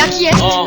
jak jest? O,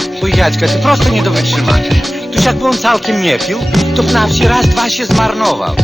to prosto nie do wytrzymania. Tuż jakby on całkiem nie pił, to na wsi raz, dwa się zmarnował.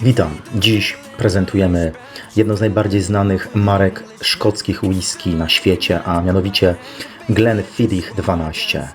Witam. Dziś prezentujemy jedną z najbardziej znanych marek szkockich whisky na świecie, a mianowicie Glenfiddich 12.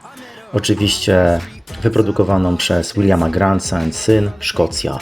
Oczywiście wyprodukowaną przez Williama Grantsa syn, Szkocja.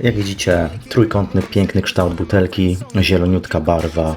Jak widzicie, trójkątny, piękny kształt butelki, zieloniutka barwa.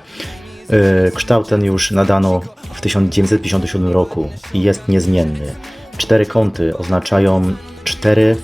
Yy, Kształt ten już nadano w 1957 roku i jest niezmienny. Cztery kąty oznaczają cztery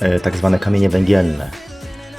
e, tak zwane kamienie węgielne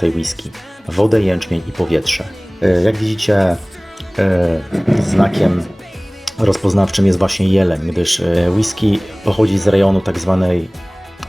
tej whisky. Wodę, jęczmień i powietrze. E, Jak widzicie, e, znakiem rozpoznawczym jest właśnie jeleń, gdyż e, whisky pochodzi z rejonu tak zwanej,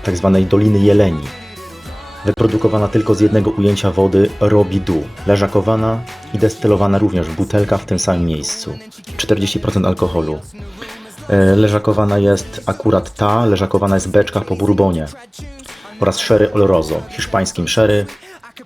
tak zwanej Doliny Jeleni. Wyprodukowana tylko z jednego ujęcia wody Robidu, leżakowana destylowana również w butelkach w tym samym miejscu. 40% alkoholu. E, Leżakowana jest akurat ta, leżakowana jest w beczkach po bourbonie oraz sherry Oloroso, hiszpańskim sherry,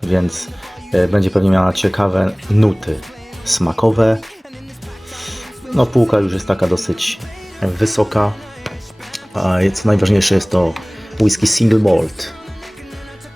więc e, będzie pewnie miała ciekawe nuty smakowe. No półka już jest taka dosyć wysoka, a co najważniejsze jest to whisky single malt,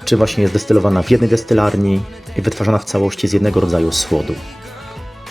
czy właśnie jest destylowana w jednej destylarni i wytwarzana w całości z jednego rodzaju słodu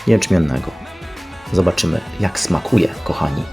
jęczmiennego. Zobaczymy jak smakuje, kochani.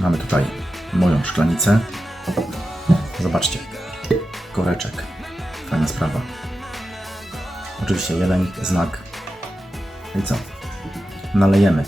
Mamy tutaj moją szklanicę. Zobaczcie. Koreczek. Fajna sprawa. Oczywiście jeleń, znak. No I co? Nalejemy.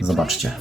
Zobaczcie.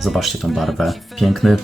Zobaczcie tą barwę. Piękny,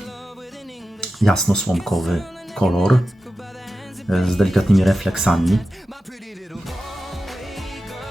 jasno-słomkowy kolor e, z delikatnymi refleksami.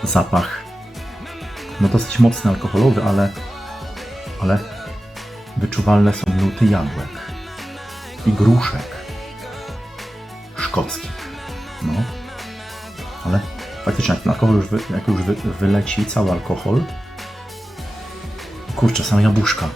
Zapach. No dosyć mocny alkoholowy, ale, ale wyczuwalne są nuty jabłek i gruszek szkockich. No, ale faktycznie jak alkohol już, wy, jak już wy, wyleci, cały alkohol, kurczę, same jabłuszka.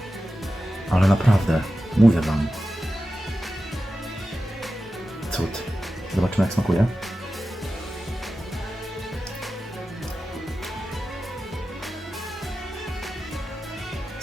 Ale naprawdę, mówię wam. Cud. Zobaczymy jak smakuje.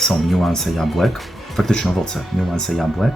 Są niuanse jabłek, faktycznie owoce, niuanse jabłek,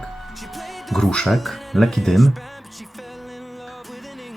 gruszek, lekki dym,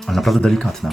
ale naprawdę delikatna.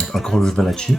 Jak alkohol już wyleci,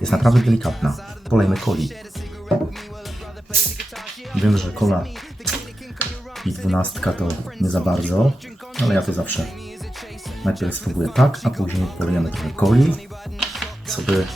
jest naprawdę delikatna. Polejmy coli. Wiem, że kola i dwunastka to nie za bardzo, ale ja to zawsze najpierw spróbuję tak, a później polejemy trochę coli, co by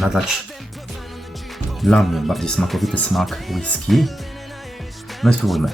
nadać dla mnie bardziej smakowity smak whisky. No i spróbujmy.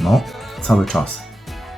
No, cały czas.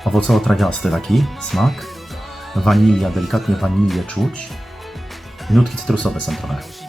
Owocowo-trawiasty taki smak. Wanilia, delikatnie wanilię czuć. Nutki cytrusowe są trochę.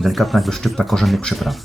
Delikatna szczypta korzennych przypraw.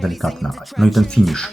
Delikatna. No i ten finish.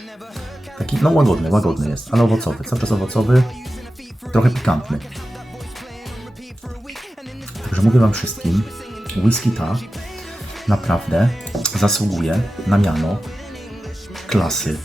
Taki, no łagodny, łagodny jest, ale owocowy. Cały czas owocowy. Trochę pikantny. Także mówię wam wszystkim, whisky ta naprawdę zasługuje na miano klasy.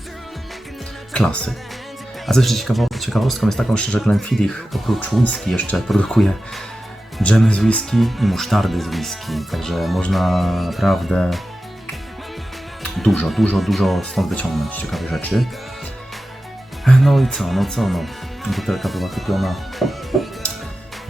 Klasy. A zresztą ciekawo, ciekawostką jest taką, że Glenfiddich oprócz whisky jeszcze produkuje dżemy z whisky i musztardy z whisky. Także można naprawdę dużo, dużo, dużo stąd wyciągnąć ciekawych rzeczy. No i co, no co, no. Butelka była kupiona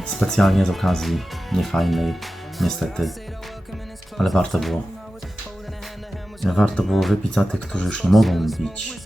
specjalnie z okazji niefajnej, niestety. Ale warto było. Warto było wypić za tych, którzy już nie mogą pić,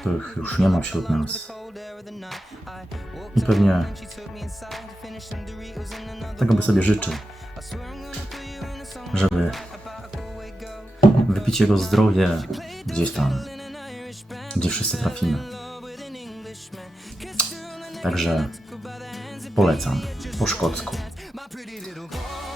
których już nie ma wśród nas. I pewnie tego by sobie życzył, żeby wypić jego zdrowie gdzieś tam, gdzie wszyscy trafimy. Także polecam po szkocku.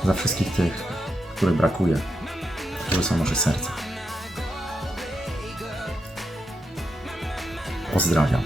Dla wszystkich tych, której brakuje, to są nasze serca. Pozdrawiam.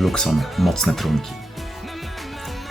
Luxon, mocne trunki.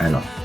系咯。